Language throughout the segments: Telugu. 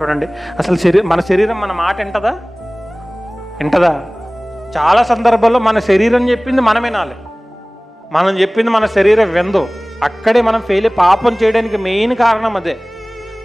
చూడండి. అసలు శరీరం మన శరీరం మన మాట వింటదా? వింటదా? చాలా సందర్భాల్లో మన శరీరం చెప్పింది మనం వినాలి. మనం చెప్పింది మన శరీరం విందు. అక్కడే మనం ఫెయిల్ పాపం చేయడానికి మెయిన్ కారణం అదే.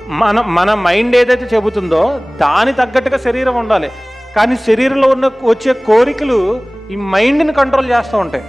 మన మన మైండ్ ఏదైతే చెబుతుందో దాని తగ్గట్టుగా శరీరం ఉండాలి. కానీ శరీరంలో ఉన్న వచ్చే కోరికలు ఈ మైండ్ని కంట్రోల్ చేస్తూ ఉంటాయి.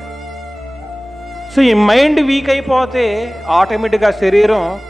సో ఈ మైండ్ వీక్ అయిపోతే ఆటోమేటిక్గా శరీరం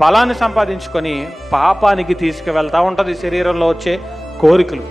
బలాన్ని సంపాదించుకొని పాపానికి తీసుకువెళ్తూ ఉంటుంది శరీరంలో వచ్చే కోరికలు.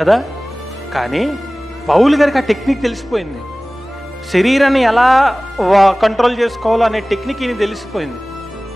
కదా? కానీ పౌలు గారికి ఆ టెక్నిక్ తెలిసిపోయింది. శరీరాన్ని ఎలా వా- కంట్రోల్ చేసుకోవాలో అనే టెక్నిక్ ఈయన తెలిసిపోయింది.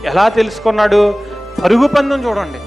ఎలా తెలుసుకున్నాడు? పరుగు పందెం చూడండి.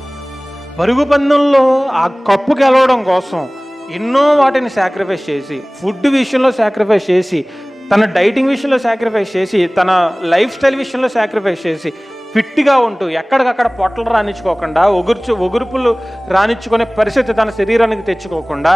పరుగు పందెంలో ఆ కప్పు గెలవడం కోసం ఎన్నో వాటిని సాక్రిఫైస్ చేసి ఫుడ్ విషయంలో సాక్రిఫైస్ చేసి తన డైటింగ్ విషయంలో సాక్రిఫైస్ చేసి తన లైఫ్ స్టైల్ విషయంలో సాక్రిఫైస్ చేసి ఫిట్గా ఉంటూ ఎక్కడికక్కడ పొట్టలు రాణించుకోకుండా ఒగుర్చు ఒగురుపులు రాణించుకునే పరిస్థితి తన శరీరానికి తెచ్చుకోకుండా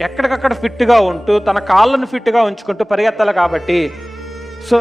ఎక్కడికక్కడ ఫిట్గా ఉంటూ తన కాళ్ళను ఫిట్గా ఉంచుకుంటూ పరిగెత్తాలి కాబట్టి సో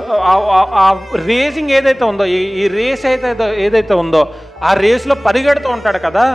ఆ- రేసింగ్ ఏదైతే ఉందో ఈ ఈ రేస్ అయితే ఏదైతే ఉందో ఆ రేస్లో పరిగెడుతూ ఉంటాడు కదా.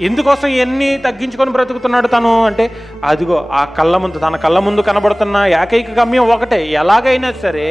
ఎందుకోసం ఎన్ని తగ్గించుకొని బ్రతుకుతున్నాడు తను? అంటే అదిగో ఆ కళ్ళ ముందు తన కళ్ళ ముందు కనబడుతున్న ఏకైక గమ్యం ఒకటే. ఎలాగైనా సరే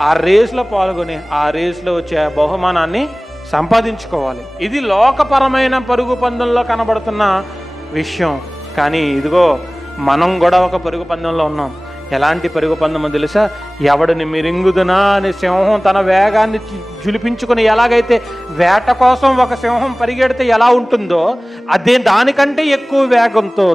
ఆ రేస్లో పాల్గొని ఆ రేస్లో వచ్చే బహుమానాన్ని సంపాదించుకోవాలి. ఇది లోకపరమైన పరుగు పందెంలో కనబడుతున్న విషయం. కానీ ఇదిగో మనం కూడా ఒక పరుగు పందెంలో ఉన్నాం. ఎలాంటి పరుగు పందెమో తెలుసా? ఎవడిని మిరింగుదునా అని సింహం తన వేగాన్ని జులిపించుకుని ఎలాగైతే వేట కోసం ఒక సింహం పరిగెడితే ఎలా ఉంటుందో అదే దానికంటే ఎక్కువ వేగంతో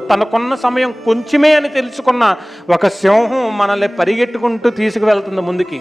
తనకున్న సమయం కొంచెమే అని తెలుసుకున్న ఒక సింహం మనల్ని పరిగెట్టుకుంటూ తీసుకువెళ్తుంది ముందుకి.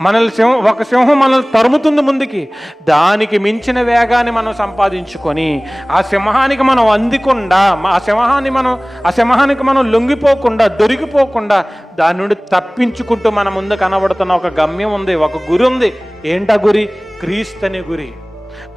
మనల్ని సింహం ఒక సింహం మనల్ని తరుముతుంది ముందుకి. దానికి మించిన వేగాన్ని మనం సంపాదించుకొని ఆ సింహానికి మనం అందకుండా ఆ సింహాన్ని మనం ఆ సింహానికి మనం లొంగిపోకుండా దొరికిపోకుండా దాని నుండి తప్పించుకుంటూ మన ముందు కనబడుతున్న ఒక గమ్యం ఉంది ఒక గురి ఉంది. ఏంటా గురి? క్రీస్తుని గురి.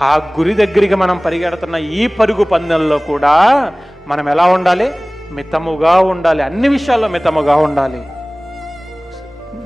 ఆ గురి దగ్గరికి మనం పరిగెడుతున్న ఈ పరుగు పందెంలో కూడా మనం ఎలా ఉండాలి? మితముగా ఉండాలి. అన్ని విషయాల్లో మితముగా ఉండాలి.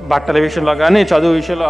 బట్టల విషయంలో కానీ చదువు విషయంలో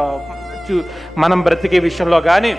మనం బ్రతికే విషయంలో కానీ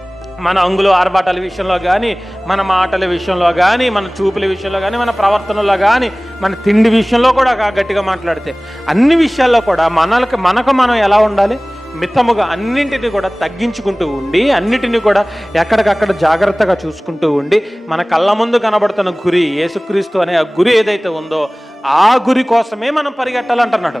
మన అంగులు ఆర్భాటాల విషయంలో కానీ మన మాటల విషయంలో కానీ మన చూపుల విషయంలో కానీ మన ప్రవర్తనలో కానీ మన తిండి విషయంలో కూడా గట్టిగా మాట్లాడితే అన్ని విషయాల్లో కూడా మనలకు మనకు మనం ఎలా ఉండాలి? మితముగా అన్నింటినీ కూడా తగ్గించుకుంటూ ఉండి అన్నిటినీ కూడా ఎక్కడికక్కడ జాగ్రత్తగా చూసుకుంటూ ఉండి మన కళ్ళ ముందు కనబడుతున్న గురి యేసుక్రీస్తు అనే ఆ గురి ఏదైతే ఉందో ఆ గురి కోసమే మనం పరిగెట్టాలంటున్నాడు.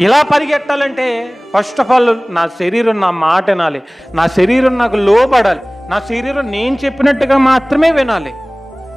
ఇలా పరిగెట్టాలంటే ఫస్ట్ ఆఫ్ ఆల్ నా శరీరం నా మాట వినాలి. నా శరీరం నాకు లోపడాలి నా శరీరం నేను చెప్పినట్టుగా మాత్రమే వినాలి.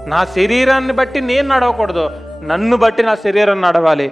నా శరీరాన్ని బట్టి నేను నడవకూడదు. నన్ను బట్టి నా శరీరం నడవాలి.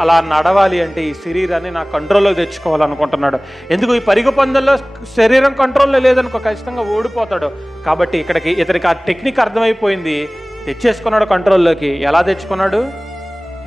అలా నడవాలి అంటే ఈ శరీరాన్ని నా కంట్రోల్లో తెచ్చుకోవాలనుకుంటున్నాడు. ఎందుకు? ఈ పరిగు పందెంలో శరీరం కంట్రోల్లో లేదనుకో ఖచ్చితంగా ఓడిపోతాడు. కాబట్టి ఇక్కడికి ఇతనికి ఆ టెక్నిక్ అర్థమైపోయింది. తెచ్చేసుకున్నాడు కంట్రోల్లోకి ఎలా తెచ్చుకున్నాడు?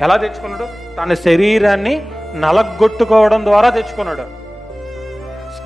ఎలా తెచ్చుకున్నాడు? తన శరీరాన్ని నలగొట్టుకోవడం ద్వారా తెచ్చుకున్నాడు.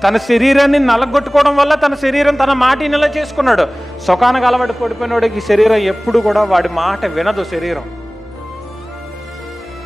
తన శరీరాన్ని నలగొట్టుకోవడం వల్ల తన శరీరం తన మాట నెల చేసుకున్నాడు. సుఖానికి అలవాటు పడిపోయినోడికి శరీరం ఎప్పుడు కూడా వాడి మాట వినదు శరీరం.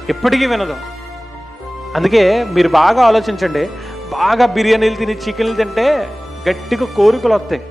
ఎప్పటికీ వినదు. అందుకే మీరు బాగా ఆలోచించండి. బాగా బిర్యానీలు తిని చికెన్లు తింటే గట్టిగా కోరికలు వస్తాయి.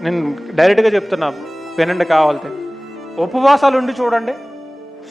నేను డైరెక్ట్గా చెప్తున్నా వినండి కావాలితే. ఉపవాసాలు ఉండి చూడండి.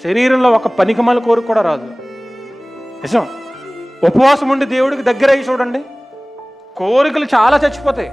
శరీరంలో ఒక పనికిమల కోరిక కూడా రాదు. నిజం. ఉపవాసం ఉండి దేవుడికి దగ్గర అయ్యి చూడండి. కోరికలు చాలా చచ్చిపోతాయి.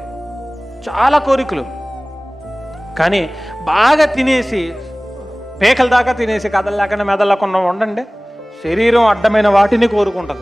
చాలా కోరికలు. కానీ బాగా తినేసి పేకల దాకా తినేసి కదలలేకుండా మెదలకుండా ఉండండి. శరీరం అడ్డమైన వాటిని కోరుకుంటుంది.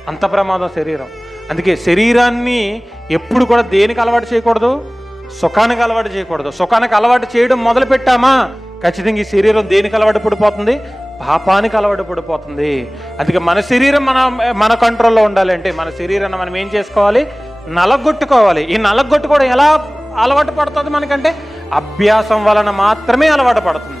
అంత ప్రమాదం శరీరం. అందుకే శరీరాన్ని ఎప్పుడు కూడా దేనికి అలవాటు చేయకూడదు? సుఖానికి అలవాటు చేయకూడదు. సుఖానికి అలవాటు చేయడం మొదలు పెట్టామా ఖచ్చితంగా ఈ శరీరం దేనికి అలవాటు పడిపోతుంది? పాపానికి అలవాటు పడిపోతుంది. అందుకే మన శరీరం మన మన కంట్రోల్లో ఉండాలంటే మన శరీరాన్ని మనం ఏం చేసుకోవాలి? నలగొట్టుకోవాలి. ఈ నలగొట్టుకోవడం ఎలా అలవాటు పడుతుంది మనకంటే? అభ్యాసం వలన మాత్రమే అలవాటు పడుతుంది.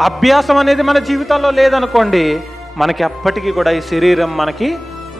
అభ్యాసం అనేది మన జీవితాల్లో లేదనుకోండి మనకి ఎప్పటికీ కూడా ఈ శరీరం మనకి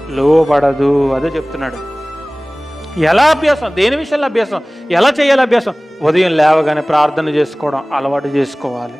లోబడదు. అదే చెప్తున్నాడు. ఎలా అభ్యాసం? దేని విషయంలో అభ్యాసం? ఎలా చేయాలి అభ్యాసం? ఉదయం లేవగానే ప్రార్థన చేసుకోవడం అలవాటు చేసుకోవాలి.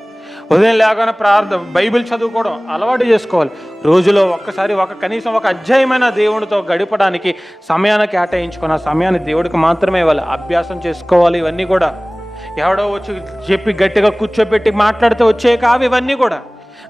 ఉదయం లేగానే ప్రార్థన బైబిల్ చదువుకోవడం అలవాటు చేసుకోవాలి. రోజులో ఒక్కసారి ఒక కనీసం ఒక అధ్యాయమైన దేవునితో గడపడానికి సమయాన్ని కేటాయించుకున్న సమయాన్ని దేవుడికి మాత్రమే ఇవ్వాలి. అభ్యాసం చేసుకోవాలి ఇవన్నీ కూడా. ఎవడో వచ్చి చెప్పి గట్టిగా కూర్చోబెట్టి మాట్లాడితే వచ్చే కావు ఇవన్నీ కూడా.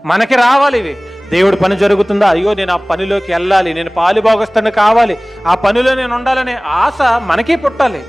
మనకి రావాలి ఇవి. దేవుడు పని జరుగుతుందా? అయ్యో నేను ఆ పనిలోకి వెళ్ళాలి. నేను పాలు కావాలి. ఆ పనిలో నేను ఉండాలనే ఆశ మనకి పుట్టాలి.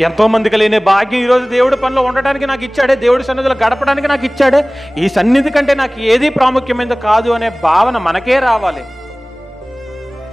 ఎంతోమందికి లేని భాగ్యం ఈరోజు దేవుడి పనిలో ఉండటానికి నాకు ఇచ్చాడే దేవుడి సన్నిధిలో గడపడానికి నాకు ఇచ్చాడే. ఈ సన్నిధి కంటే నాకు ఏది ప్రాముఖ్యమైనది కాదు అనే భావన మనకే రావాలి.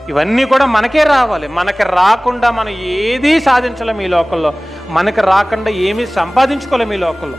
ఇవన్నీ కూడా మనకే రావాలి. మనకి రాకుండా మనం ఏదీ సాధించలేం ఈ లోకంలో. మనకి రాకుండా ఏమీ సంపాదించుకోలేం ఈ లోకంలో.